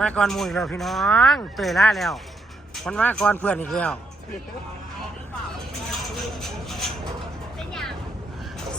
มาก่อนหมูอีกแล้วพี่น้องเตยล่าแล้วมันมาก่อนเพื่อนอีกแล้ว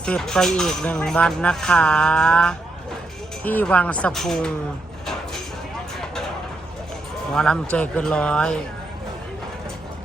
เสร็จไปอีกหนึ่งวันนะคะ ที่วังสะพุงหมอลำใจเกินร้อย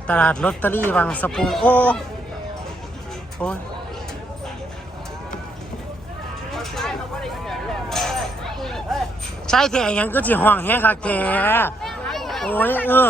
ตลาดลอตเตอรี่วังสะพุงโอ้โอ้ย ใช่แท้หยังก็สิห้องแห้งคักแท้โอ้ยเออ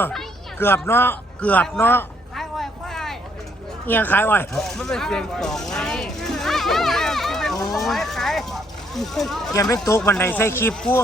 เกือบเนาะ เกือบเนาะขายอ้อยควายเอียงขายอ้อยมันเป็นเสียงสองไงโอ้ยขายยังไม่ตกบันไดใส่คลิปกู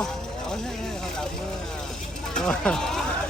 เออ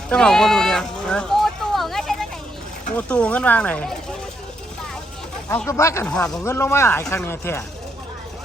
จะบอกว่าดูเนี่ยเออโมตัวไงใช่ตั้งไหนนี่โมตูเงินวางไหนเป็นชูสี่สิบบาทเอาก็บ้ากันหอบเอาเงินลงมาหลายครั้งเนี่ยแท้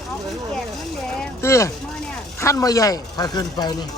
เอาเป็นแก่มันแดงตีเมื่อเนี่ยท่านมาใหญ่พอขึ้นไปนี่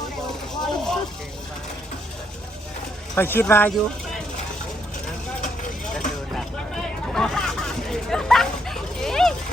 ไปคิดว่าอยู่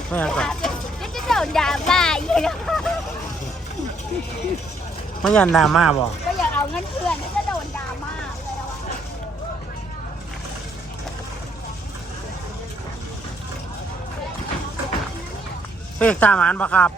ไม่อยากก่อนจะจะโดนด่าบ้าอีกแล้วไม่ยันดราม่าบอกก็อยากเอาเงินเพื่อนจะโดนด่ามาเลยแล้วอะ เฟกตามอ่านปะครับ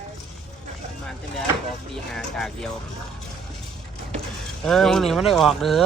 มันจะแล้วบอกดีหาจากเดียวเออวันนี้มันได้ออกเด้อ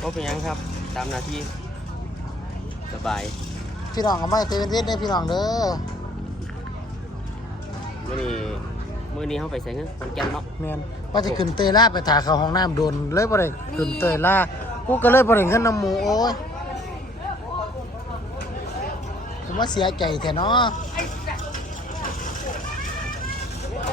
ก็เป็นยังครับ ตามหน้าที่สบายพี่น้องเอาไม่เตเวนเวทได้พี่น้องเด้อมื่อนี้มื่อนี้เขาไปใส่เงินคนแก่นเนาะเมียนว่าจะขึ้นเตยล่าไปถ่ายเขาห้องน้ำโดนเลยบ่ได้ขึ้นเตยล่ากูก็เลยบ่ได้เงินน้ำหมูโอ้ยผมว่าเสียใจแท้เนาะ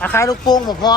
อาคายลูกโป่งบ่พอ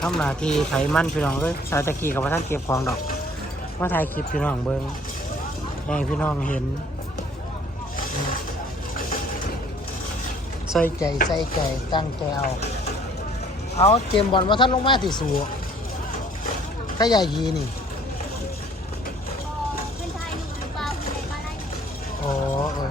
ทำหน้าที่ไถมันพี่น้องเลยสายตะกี้กับว่าท่านเก็บของดอกมาถ่ายคลิปพี่น้องเบิ้งให้พี่น้องเห็น ใส่ใจใส่ใจตั้งใจเอา เอาเกมบอลมาท่านลงมาติสูขยายยีนี่ เงินไทยหนึ่งเปล่าเงินมาได้ โอ้เออ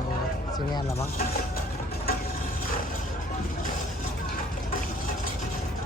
เออสิแม่นละมั้ง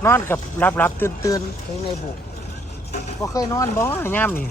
นอนกับรับรับตื่นตื่นๆเพลงในบุกบ่เคยนอนบ่ย่ามนี่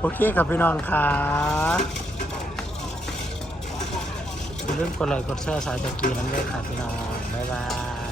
โอเคกับพี่น้องค่ะอย่าลืมกดไลค์กดแชร์สายตะกี้น้ำด้วยค่ะพี่น้อง บ๊ายบาย